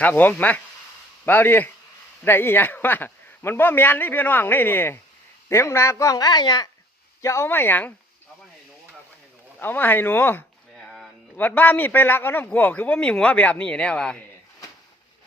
ครับผมมาเบาดีได้อีหยังว่ามันบ่แม่นนี่พี่น้องนี่นี่เต็มหน้ากล้องอ้ายเนี่ยจะเอามาหยังเอามาให้หนูครับมาให้หนูเอามาให้หนูแม่อันวัดบ้ามีไปลักเอาน้ำขวคือว่ามีหัวแบบนี้แน่ว่ะ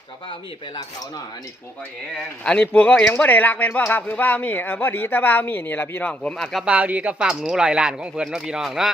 กับบ้ามีไปรักเขาเนาะอันนี้ปลูกเอาเอง อันนี้ปลูกเอาเองบ่ได้ลักแม่นบ่ครับคือบ้ามีเออบ่ดีแต่บ้ามีนี่ล่ะพี่น้องผมอักกะบ้าวดีกับฟาร์มหนูลอยล้านของเพิ่นเนาะพี่น้องเนาะ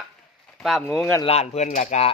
ฟาร์มหนูเงินล้านเพิ่นและกะ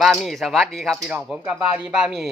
บ้ามีสวัสดีครับพี่น้องผมกับบ้าวดีบ้ามี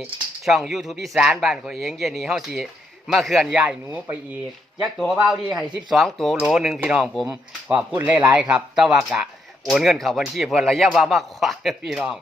ช่อง YouTube อีสานบ้านเขาเองเย็นนี้เฮาสิมาเคลื่อนย้ายหนูไปอีกยักตัวบ้าวดีให้12 ตัวโหลหนึงพี่น้องผมขอบคุณหลาย ๆ ครับแต่ว่ากะโอนเงินเข้าบัญชีเพิ่นระยะว่ามาขวาเด้อพี่น้อง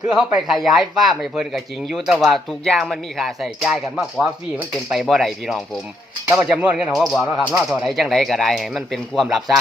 คือเขาไปขยายฟาร์มให้เพิ่นก็จริงอยู่แต่ว่าทุกอย่างมันมีค่าใส่จ่ายกันมาขอฟรีมันเป็นไปบ่ได้พี่น้องผมแต่ว่าจำนวนเงินเขาก็บอกเนาะครับเนาะเท่าไหร่จังไดก็ได้ให้มันเป็นความลับซะ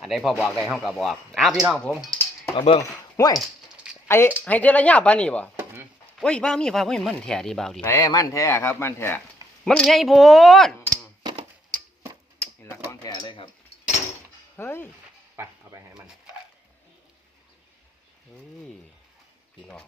อันใดพอบอกได้เฮาก็บอกอ้าวพี่น้องผมมาเบิ่งห้วยไอ้ให้เจรญาปานนี้บ่ โอ้ยบ้ามีว่าโอ้ยมันแท้ดีบ่าวดี แท้มันแท้ครับ มันแท้มันใหญ่โพดนี่ละก้อนแท้เลยครับ เฮ้ย ไปเอาไปให้มัน เฮ้ย พี่น้อง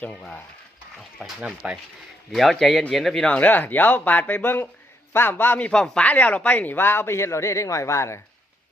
จังว่าเอาไปนํไป เดี๋ยวใจเย็นๆนะพี่น้องเด้อ เดี๋ยวบาดไปเบิ่งฟาร์มว่ามีพร้อมฝาแล้วเราไปนี่ว่าเอาไปเฮ็ดเราได้เด็กน้อยว่าน่ะ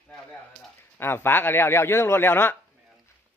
แล้วแล้วแล้วอ่าฝากันแล้วแล้วอยู่ทั้งรถแล้วเนาะ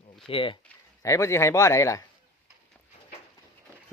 โอเค ใส่เพิ่นสิให้บ่ได้ล่ะ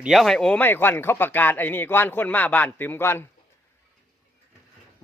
เดี๋ยวให้โอไม่ควันเขาประกาศไอ้นี่ก่อนคนมาบ้านตึมก่อน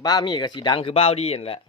บ้ามีก็สิดังคือบ้าวดีนั่นแหละ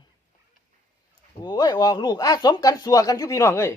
โอ้ยออกลูกอะสมกันสัวกันอยู่พี่น้องเอ้ย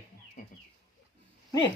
นี่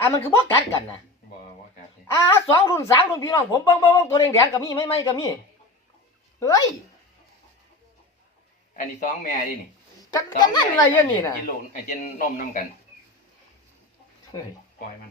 อะมันคือบ่กัดกันนะบอกว่ากัดนี่อ่าสองรุ่นสามรุ่นพี่น้องผมเบิ่งเบิ่งเบิ่งตัวแดงๆก็มีไม่ไม่ก็มีเฮ้ยอันนี้สองแม่ดินี่กันกันนั่นอะไรเยอะนี่นะกินลูกไอ้กินนมน้ำกัน เฮ้ยปล่อยมัน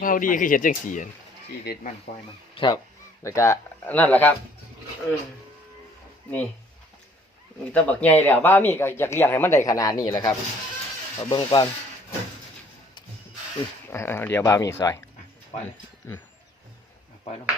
เบาดีคือเห็ดจังสีนชีวิตมันปล่อยมัน ครับแล้วก็นั่นแหละครับอืมนี่มีตะบักใหญ่แล้วบ้ามีก็อยากเลี้ยงให้มันได้ขนาดนี้แหละครับเอาเบิ่งก่อนอืมอ่าๆเดี๋ยวบ้ามีซอยปล่อยเลยอืมปล่อยลง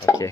โอเค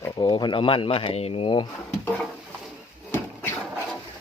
โอ้โหเพิ่นเอามันมาให้หนู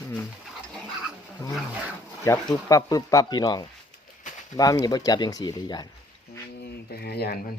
อืมจับปึ๊บปั๊บปึ๊บปั๊บพี่น้อง บ้ามีบ่จับยังสีได้ยานอืมไปหายานมัน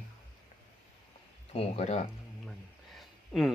หูก็ได้มันอืม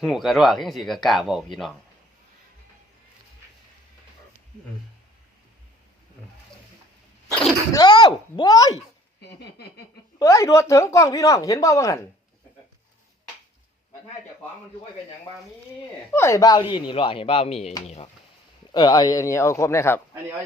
หูกระรอกยังสีกะกล้าบอกพี่น้องอืมอืมเอ้าบอยเฮ้ยโดดถึงกล้องพี่น้อง เห็นบ่ว่าหันมันถ้าเจะของมันคือว่าเป็นอย่างบามีโอ้ยบ้าวดีนี่หรอเห็นบ้าวมีไอ้นี่หรอกเออไอ้อันนี้เอาครบนะครับ อันนี้เอา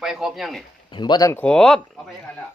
ไปครบยังนี่ บ่ทันครบเอาไปยังกันแล้ว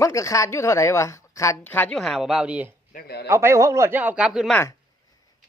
มันก็ขาดอยู่เท่าไหร่วะขาดขาดอยู่หาบ่บ้าวดีเด็กแล้วเอาไปหกรวดยังเอากลับขึ้นมา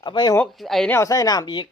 เอาไปหกไอ้แนวใส่น้ำอีก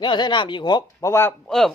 แนวใส่น้ำอีกหกเพราะว่า เออ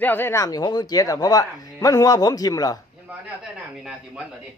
แนวใส่น้ำนี่หกคือเจ็ดอะเพราะว่ามันหัวผมทิ่มเหรอเห็นบ่เนี่ยใส่น้ำนี่นาสิมันเหรอดิ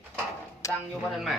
ตั้งอยู่บ่ทันมา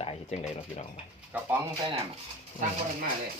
ตายจังไดเนาะพี่น้องกระป๋องใส่น้ำอะตั้งบ่ทันมาเลย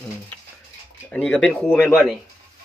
อืมอันนี้ก็เป็นครูแม่นบ่นี่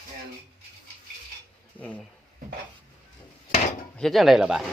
แม่นอืม เฮ็ดจังไดล่ะบาด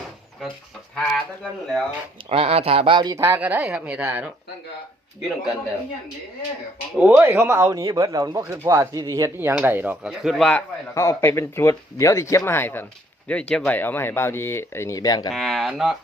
ก็ทาตั้งกันแล้วอ่าอ่าถ้าบ้าวดีทาก็ได้ครับให้ทาเนาะ ตั้งก็อยู่นำกันแล้วเฮียนเด้กระป๋องโอ้ยเขามาเอาหนีเบิดแล้วมันบ่คือว่าสิสิเฮ็ดอีหยังได้ดอกก็คือว่าเขาเอาไปเป็นชุดเดี๋ยวสิเก็บมาให้ซั่นเดี๋ยวสิเก็บไว้เอามาให้บ้าวดีไอ้นี่แบ่งกันหาเนาะ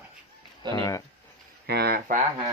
ตัวนี้อ่าหาฟ้าหา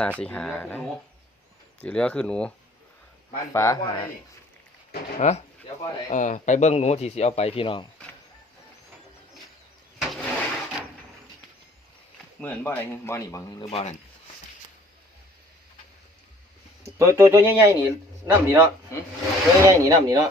น่าสิหานะสิเหลือคือหนูบ้านฟ้าเดี๋ยวพ่อหาไหนนี่ฮะ เดี๋ยวพ่อไหน เออไปเบิ้งหนูที่สิเอาไปพี่น้อง เหมือนบ่อะไรบ่นี่บ่หรือบ่นั่นตัวตัวตัวใหญ่ๆนี่น้ำนี่เนาะหึตัวใหญ่ๆนี่น้ำนี่เนาะ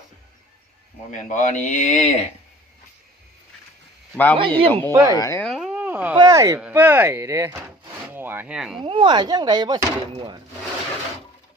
บ่แม่นบ่นี่บ้าวมียิ้ก็มมั่วเป้ยอ้เป้ยเป้ยเด้มั่วแห้งมั่วจังไดบ่สิได้มั่ว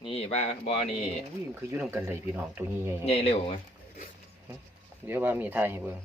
นี่บ้าบ่นี่วิ่งคืออยู่นำกันได้พี่น้องตัวใหญ่ใหญ่เร็วไหมๆเดี๋ยวว่ามีทายให้เบิ่ง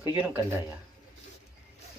คืออยู่นำกันได้อะ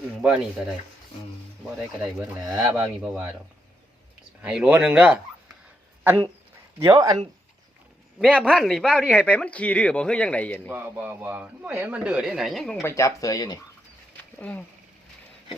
อืมบ่นี่ก็ได้อืม บ่ได้ก็ได้เบิดแหละบ่มีบ่ว่าดอกให้โลหนึงเด้ออันเดี๋ยวอันแม่พันธุ์นี่บ้าวที่ให้ไปมันขี้ดื้อบ่คือจังไดเย็นนี่บ่บ่บ่บ่เห็นมันเดือดที่ไหนยังต้องไปจับเสืออยู่นี่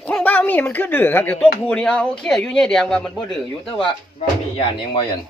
ของบ้าวมีมันคือดื้อครับเดี๋ยวตัวผู้นี่เอาโอเคอยู่ใหญ่แดงว่ามันบ่ดื้ออยู่แต่ว่าบ้าวมีย่านยังบ่ยัน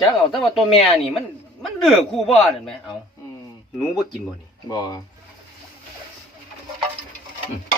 จักเอาแต่ว่าตัวแม่นี่มันมันดื้อคู่บ่นั่นแหมเอาอืมหนูบ่กินบ่นี่บ่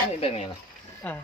ไม่เป็นไงล่ะอืม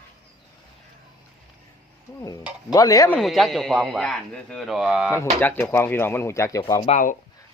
บ่เหลมันหูจักเจ้าของว่ะย่านซื่อๆดอมันกหูจักเจ้าของพี่น้องมันหูจักเจ้าของบ้าว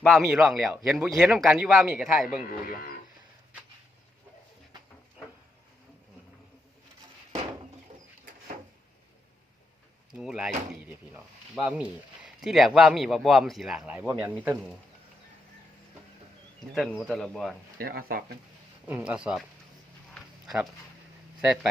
บ้าวมีร้องแล้ว เห็นบุเห็นน้ำกันอยู่บ้าวมีกระท่ายเบิ่งดูอยู่หนูหลายดีเด้พี่น้องบ้าวมี ที่แรกบ้าวมีว่าบ่มันสิหลากหลายบ่แม่นมีแต่หนูมีแต่หนูแต่ละบ่อนเดี๋ยวเอาสอบกันอืมเอาสอบ ครับเสร็จไป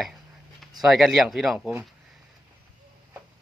ซอยกันเลี้ยงพี่น้องผม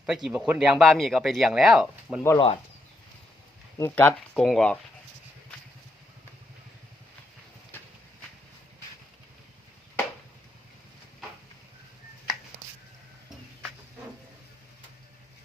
ไปจีบคนเลี้ยงบ้ามีก็เอาไปเลี้ยงแล้ว มันบ่รอดมันกัดกงออก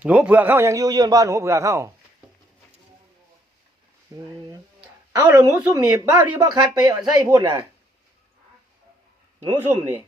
หนูเผือกเข้ายังอยู่ยืนบ้านหนูเผือกเข้าอืมเอาแล้วหนูซุ่มนี่บ้าดีบ้าคัดไปใส่พุ่นน่ะ หนูซุ่มนี่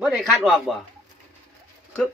บ่ได้คัดออกบ่คือ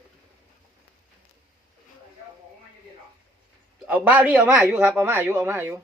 เอาบ้าดิเอามาอยู่ครับเอามาอยู่เอามาอยู่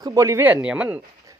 คือบริเวณเนี่ยมัน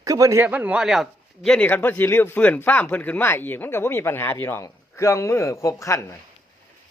คือเพิ่นเฮ็ดมันเหมาะแล้วเย็นนี่คันเพิ่นสิลื้อฟื้นฟ้ามเพิ่นขึ้นมาอีกมันก็บ่มีปัญหาพี่น้อง เครื่องมือครบครันน่ะ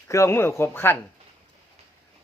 เครื่องมือครบครัน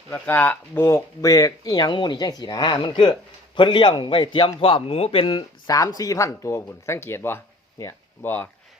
แล้วก็โบกเบรกอีหยังหมูนี่จังสีนะมันคือ เพิ่นเลี้ยงไว้เตรียมพร้อมหนูเป็นสามสี่พันตัวพุ่นสังเกตบ่เนี่ยบ่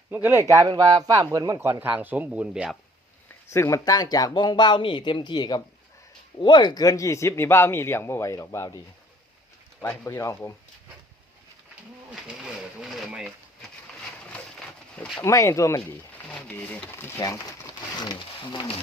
มันก็เลยกลายเป็นว่าฟาร์มเพิ่นมันค่อนข้างสมบูรณ์แบบ ซึ่งมันต่างจากบ้องบ้าวมีเต็มที่กับโอ้ยเกินยี่สิบนี่บ้าวมีเลี้ยงบ่ไหวดอกบ้าวดี ไปบ่พี่น้องผมถุงมือถุงมือไม่ไม่ตัวมันดีดีดิแข็งอืมข้างบนนี่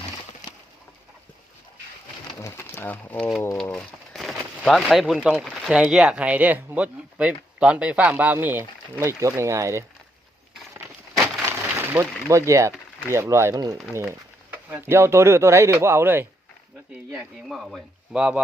เอาโอ้ ตอนไปพุ่นต้องใช้แยกให้เด้บ่ไปตอนไปฟาร์มบ้าวมีไม่จบง่ายๆเด้บ่บ่แยกเรียบร้อยมันนี่เดี๋ยวตัวดื้อตัวไหนดื้อบ่เอาเลยว่าสิแยกเองบ่เอาไว้บ่บ่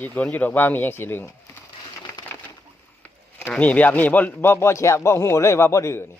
ยีดโดนอยู่ดอกว่ามีหยังสีลึงนี่แบบนี้บ่บ่บ่แฉะบ่ฮู้เลยว่าบ่ดื้อนี่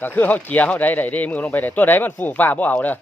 ก็คือเฮาเจียเฮาใดใดได้มือลงไปได้ตัวใดมันฟูฟ้าบ่เอาเด้อ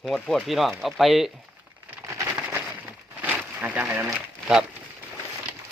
โหดโพดพี่น้องเอาไป อาจารย์ให้แล้วไหมครับ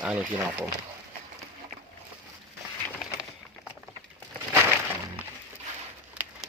อันนี้พี่น้องผม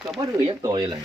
ก็บ่ดื้อยักตัวอยู่เลย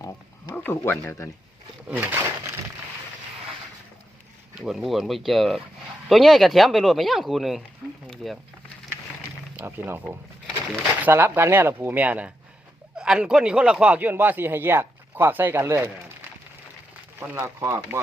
อ๋อเขาก็อ้วนแล้วตอนนี้อืมอ้วนบ่อ้วนบ่เจอตัวใหญ่ก็แถมไปโลดไปย่างคู่หนึงเลี้ยงเอาพี่น้องผมสลับกันแน่ละผู้แม่น่ะ อันคนนี้คนละคอกอยืนบ่สิให้แยกคอกใส่กันเลยคนละคอกบ่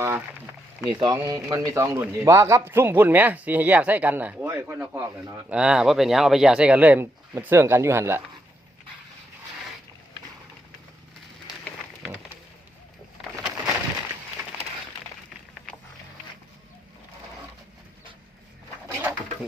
นี่สองมันมีสองรุ่นอยู่บ่ครับซุ่มพุ่นแหมสิให้แยกใส่กันน่ะโอ้ยคนละคอกเลยเนาะอ่าบ่เป็นหยังเอาไปแยกใส่กันเลยมันมันเสื่องกันอยู่หั่นล่ะ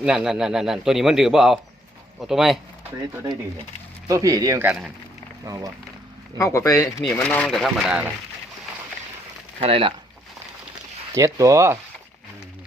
นั่นนั่นนั่นนั่นนั่นตัวนี้มันดื้อบ่เอาเอาตัวไหมตัวนี้ตัวได้ดื้อตัวพี่ดีเหมือนกันนะเอาบ่เข้ากับไปนี่มันนอนมันก็ธรรมดาละเท่าไรล่ะ เจ็ดตัวอืม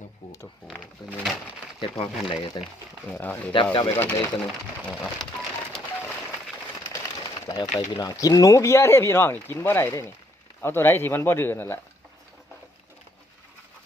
ตัวผู้ตัวผู้ตัวนี้เจ็ดพ่อพันธุ์ใดตัวนี้เออเอาเดี๋ยวจับเอาจับไปก่อนเลยตัวนึงเอเอาใส่เอาไปพี่น้อง กินหนูเบียร์เด้พี่น้องนี่กินบ่ได้เด้นี่เอาตัวใดที่มันบ่เดือนั่นแหละ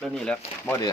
ตัวนี้แล้วบ่เดือ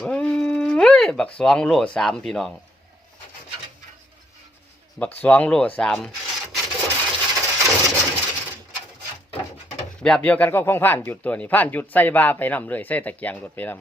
เว้ยบักสองโลสามพี่น้อง บักสองโลสาม แบบเดียวกันก็ของผ่านหยุดตัวนี้ผ่านหยุดใส่บาไปนํเลยใส่ตะเกียงรถไปนํ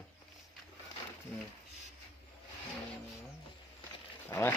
เอาไหม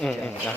อืมอืมนะ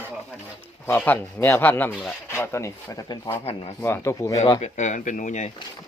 พอพันธุ์แม่พันธุ์นำละว่าตัวนี้มันจะเป็นพ่อพันธุ์วะว่าตัวผู้แม่เอบ่อเออมันเป็นหนูใหญ่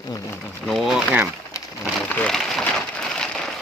อืมอืมอืมหนูงามอืมโอเค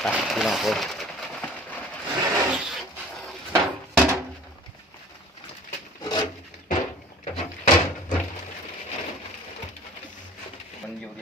ไปพี่น้องผมมัน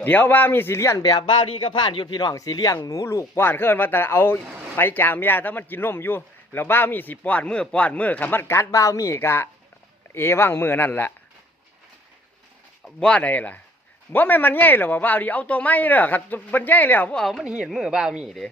เดี๋ยวว่ามีสิเลียนแบบบ้าวดีก็ผ่านหยุดพี่น้องสิเลี้ยงหนูลูกป้อนเคลื่อนว่าแต่เอาไปจากเมียถ้ามันกินนมอยู่ แล้วบ้าวมีสิป้อนมือป้อนมือขับมันกัดบ้าวมีกะ เอว่างมือนั่นแหละว่าใดล่ะบ่แม่นมันใหญ่หรอว่าบ่าวดีเอาตัวใหม่เด้อครับมันใหญ่แล้วบ่เอามันเหียนมือบ่าวมีเด้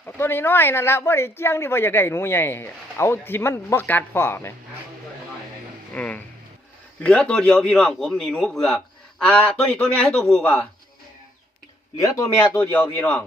เอาตัวน้อยนั่นละบ่ได้เจียงที่บ่อยากได้หนูใหญ่เอาที่มันบ่กัดพ่อแหมอืมเหลือตัวเดียวพี่น้องผมนี่หนูเผือก อ่า ตัวนี้ตัวแม่ให้ตัวผู้ก่อนเหลือตัวแม่ตัวเดียวพี่น้อง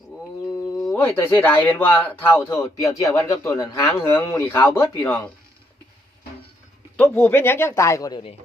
โอ้ยแต่เสียดายเป็นว่าเท่าโทษเปรียบเทียบกันกับตัวนั้นหางเหืองมูนี่ขาวเบิดพี่น้องตัวผู้เป็นยังยังตายกว่าเดี๋ยวนี้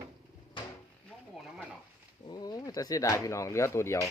โอ้จะเสียดายพี่น้องเหลือตัวเดียว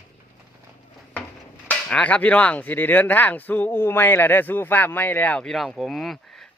อ่าครับพี่น้องสิได้เดินทางสู่อูไม่แล้วเด้อสู่ฟาร์มไม่แล้ว พี่น้องผม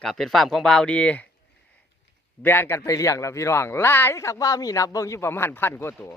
กลับเป็นฟาร์มของเบาดี แบนกันไปเลี้ยงแล้วพี่น้องหลายครับว่ามีนับเบิ่งอยู่ประมาณพันกว่าตัว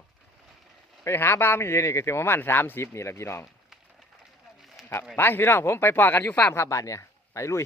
ไปหาบ้ามีนี่ก็ถึงประมาณสามสิบนี่แหละพี่น้อง ครับไปพี่น้องผมไปพอกันอยู่ฟาร์มครับบัดเนี่ยไปลุย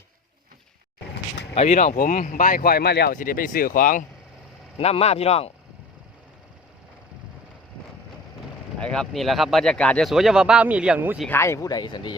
ไปพี่น้องผมบ่ายควายมาแล้วสิได้ไปซื้อของน้ำมาพี่น้องไปครับนี่แหละครับบรรยากาศจะสวยจะว่าบ้ามีเลี้ยงหนูสีขายให้ผู้ใดสันดี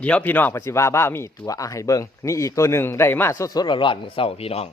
เดี๋ยวพี่น้องเพนสิวาบ้ามีตัวอาให้เบิงนี่อีกตัวหนึ่งได้มาสดๆร้อนๆมือเศร้าพี่น้อง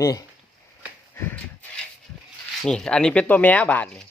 นี่ นี่ อันนี้เป็นตัวแม่บาทนี่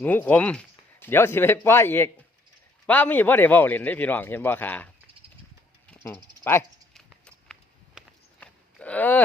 หนูขม เดี๋ยวสิไปปล่อยอีกบ้ามีบ่ได้เว้าเล่นได้พี่น้องเห็นบ่ขาไปเออ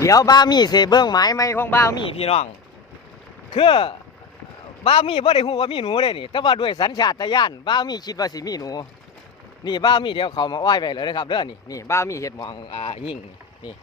เดี๋ยวบ้ามีเสเบิ้งหมายไหมของบ้ามีพี่น้องคือ บ้ามีบ่ได้ฮู้ว่ามีหนูเลยนี่ แต่ว่าด้วยสัญชาตญาณบ้ามีคิดว่าสิมีหนู นี่บ้ามีเดี๋ยวเขามาอ้อยไปเลยนะครับเด้อนี่นี่บ้ามีเห็ดหมองอ่ายิ่งนี่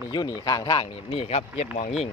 นี่อยู่นี่ข้างทางนี่นี่ครับเห็ดหมองยิ่ง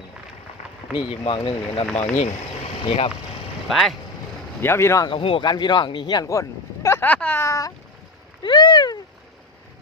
นี่อีกมองหนึงนี่นั่นมองยิ่งนี่ครับ ไป เดี๋ยวพี่น้องกับฮู้กันพี่น้องนี่เฮียนคน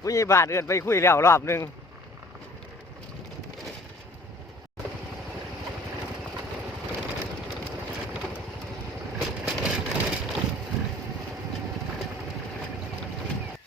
ผู้ใหญ่บานเอื้อนไปคุยแล้วรอบหนึง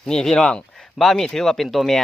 นี่พี่น้อง บ้ามีถือว่าเป็นตัวเมีย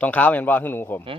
ตองขาวเห็นบ่คือหนูผมหือ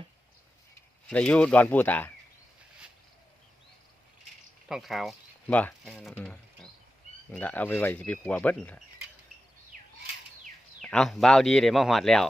ได้อยู่ดอนปูตาต้องขาวบ่เออน้องอืมขาวได้เอาไปไว้สิไปขัวเบิ้ลเอาบ้าวดีเดี๋ยวมาหอดแล้ว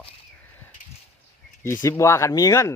ยี่สิบบัวกันมีเงิน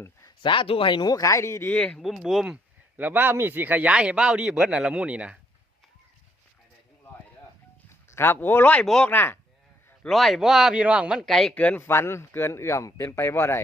สาธุให้หนูขายดีดีๆบุมบุมๆแล้วบ้าวมีสิขยายให้บ้าวดีเบิดน่ะละหมูนี่นะครับโอ้ร้อยโบกนะ ร้อยบ่พี่น้องมันไกลเกินฝันเกินเอื้อมเป็นไปบ่ได้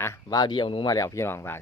อะบ้าวดีเอาหนูมาแล้วพี่น้องบ้าน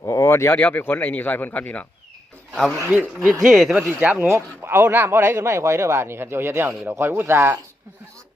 โอ้เดี๋ยวเดี๋ยวไปขนไอ้นี่ซอยเพิ่นก่อนพี่น้องเอาวิวิธีที่มันสิจับหนูเอาน้ำเอาไหนขึ้นมาให้ข่อยเด้อบาดนี่คันเจ้าเฮ็ดแนวนี่เราข่อยอุตส่าห์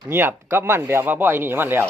เงียบกับมันแบบว่าบ่ไอ้นี่มันแล้ว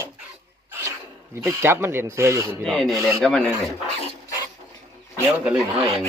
สิไปจับมันเล่นเสืออยู่คุณพี่น้นี่องนี่เล่นก็มันนึงนี่เดี๋ยวมันก็ลื่นให้เอง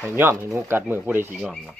ให้ย่อมให้หนูกัดมือผู้ใดสิย่อมเนาะ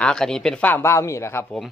อะคันนี้เป็นฟาร์มบ้าวมีแหละครับ ผม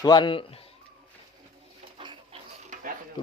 ส่วน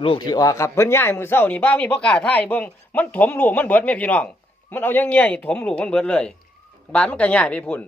ลูกที่ออกครับเพิ่นย้ายมือเศร้านี่บ้าวมีบ่กล้าถ่ายเบิ่งมันถมลูกมันเบิดแม่พี่น้อง มันเอาอย่างเงี้ยนี่ถมลูกมันเบิดเลย บานมันก็ย้ายไปพุ่น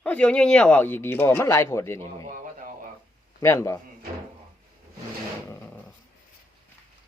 เฮาสิเอาเงี้ยๆออกอีกดีบ่มันหลายโพดเดี๋ยวนี้แม่นบ่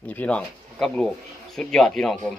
นี่พี่น้องกับลูกสุดยอดพี่น้องผม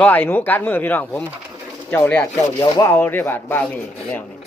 ร้อยหนูกัดมือพี่น้องผม เจ้าแรกเจ้าเดียวบ่เอาเด้บาดบ้าวมีแนวนี้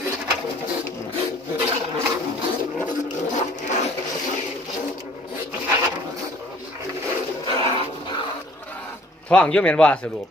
ท้องยู่แม่นว่าสรุป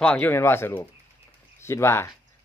ท้องยู่แม่นว่าสรุป คิดว่า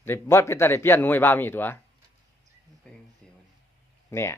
ได้บ่เป็นตาได้เปลี่ยนหนูให้บ้าวมีตัวเนี่ย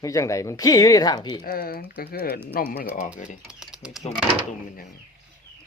นี่จังไดมันพี่อยู่ในทางพี่ เออก็คือนมมันก็ออกเลยดิมีตุ่มตุ่มเป็นอย่างนี้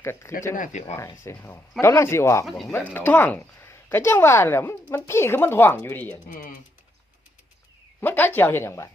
ก็คือก็น่าสิออกหายเสียเฮามันกำลังสิออกมันบ่สิมันเดือนแล้วท้องก็จังว่าแหละมันมันพี่คือมันท้องอยู่ดีอะอืมมันกัดเจียวเฮ็ดหยังบัด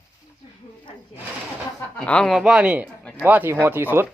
เอามาบ่นี่บ่ที่โหดที่สุด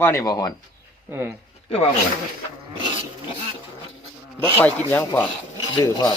บ้านนี่บ่หอนอืมคือว่าหอนบ่ค่อยกินหยังพร้อมดื้อพร้อม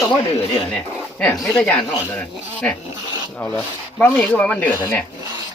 ก็บ่เดือดนี่แหละเนี่ยเนี่ยไม่ได้ยานเท่านั้นเลยเนี่ยเอาเลยบ้ามีคือว่ามันเดือดแต่เนี่ย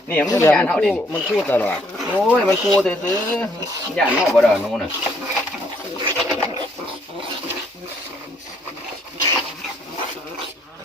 นี่มันเดี๋ไม่ยวยานมันเท่าดิคู่มันคู่ตลอดโอ้ยมันกูซื้อๆยานเท่าบ่ดอกนู้นน่ะ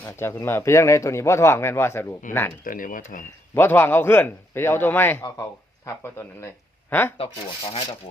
อาจจะขึ้นมาเพียงใดตัวนี้บ่ท้องแม่นว่าสรุปนั่นตัวนี้ว่าทองบ่ท้องเอาขึ้นไปเอาตัวใหม่เอาเขาทับก็ตัวนั้นเลยฮะเต้าปูเขาให้เต้าปู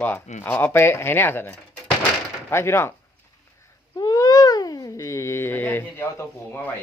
บ่อืมเอาเอาไปให้แน่สันนะไปพี่น้องอุ้ยเดี๋ยวเอาเต้าปูมาไว้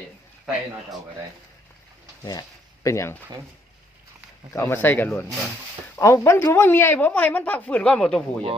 ใส่หน่อยเจ้าก็ได้เนี่ย เป็นหยังฮะก็เอามาใส่กันหล่นเอามันถือว่ามีไอ้ผมเอาให้มันพักฟื้นก่อนบ่ตัวผู้อบ่ย่าง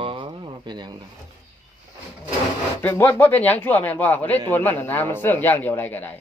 มันเป็นหยังนะเป็นบ่บ่เป็นหยังชั่วแม่นบ่บ่ได้ตัวมันน่ะนะมันเสื่องอย่างเดียวอะไรก็ได้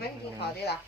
ไม่กินข้าวดีล่ะ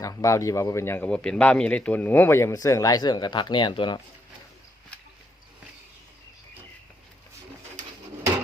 เอาบ้าวดีว่าบ่เป็นหยังก็บ่เป็นบ้าวมีเลยตัวหนูบ่อย่างมันเสื่องหลายเสื่องก็พักแน่นตัวเนาะ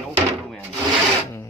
น้องปูแม่น อืม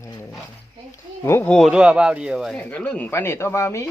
แม่งขี้ หนูผู้ตัวบ้าวดีเอาไว้แม่งก็ลึงปานนี้ตัวบามี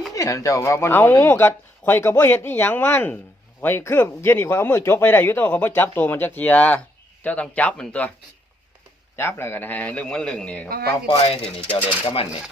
เจ้าว่าบ่เอาก็ข่อยก็บ่เฮ็ดอีหยังมันข่อยคือเย็นนี่ข่อยเอามือจกไปได้อยู่แต่ว่าข่อยบ่จับตัวมันจักเที่ยเจ้าต้องจับมันตัว จับแล้วก็ให้ลึงมันลึงนี่ปล่อยปล่อยสินี่เจ้าเล่นกับมันนี่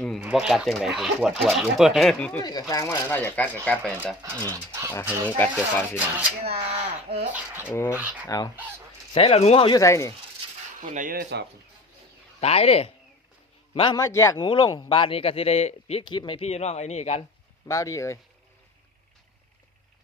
อืมบ่กัดจังได๋ผมปวดปวดอยู่โอ้ยก็สร้างมันน่าอยากกัดก็กัดไปนั่นจ้ะอืมอะให้หนูกัดเดี๋ยวฟังสินะเวลาเออโอ้เอาใส่แล้วหนูเฮาอยู่ไสนี่ คุณอะไรอยู่ได้สอบตายเด้มามาแยกหนูลง บาดนี้ก็สิได้ปิดคลิปให้พี่น้องไอ้นี่กันบ้าวดีเอ้ย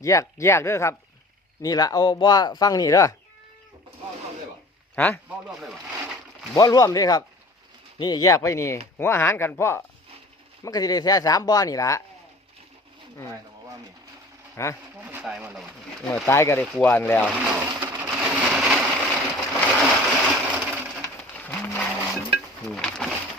แยกแยกเด้อครับ นี่ล่ะเอาบ่ฟังนี่เด้อบ่รวมเลยบ่ฮะบ่รวมเลยบ่บ่รวมเด้ครับ นี่แยกไปนี่ หัวอาหารกันเพราะมันก็สิได้แค่สามบ่อนี่ล่ะอืมตายแล้วบ่ว่ามีฮะ มันตายหมันแล้วบ่เมื่อตายก็ได้กวนแล้วอืม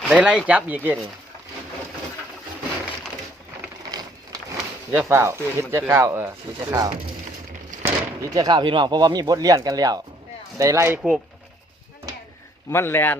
ได้ไล่จับอีกเด้นี่จะฝ้าวคิดจะข้าวเออคิดจะข้าวคิดจะข้าวพี่น้องเพราะว่ามีบทเรียนกันแล้วได้ไล่คูบมันแลน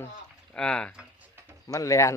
อ่า มันแลน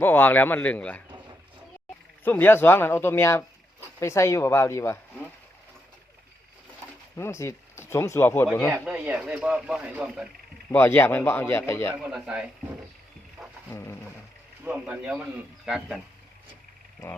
บ่ออกแล้วมันลึงล่ะซุ่มเดียวสองนั่นเอาตัวเมียไปใส่อยู่เบาๆดีป่ะมันสิ สมสัวโพดบ่บ่เนแยอะกเลยแยกเลยบ่บ่ให้รวมกันบ่แยกมันบ่เอาแยกไปแยกคนละสายอืมรวมกันเดี๋ยวมันกัดกันๆอ๋อ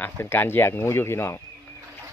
อะเป็นการแยกหนูอยู่พี่น้อง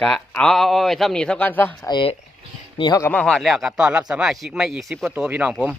กะเอาเอาเอาไว้ซ้ำนี่เท่ากันซะไอ้นี่เขาก็มาฮอดแล้วก็ต้อนรับสมาชิกไม่อีกสิบกว่าตัวพี่น้องผม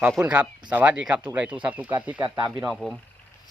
ขอบคุณครับ สวัสดีครับทุกไลค์ทุกซับทุกการที่การตามพี่น้องผม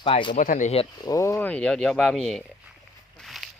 ป้ายกับบ่ทันได้เฮ็ดโอ้ยเดี๋ยวเดี๋ยวบ้ามี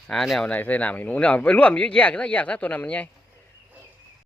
หาแนวไหนใส่น้ำให้หนูเนี่ยไปร่วมอยู่แยกซะแยกซะตัวนั้นมันใหญ่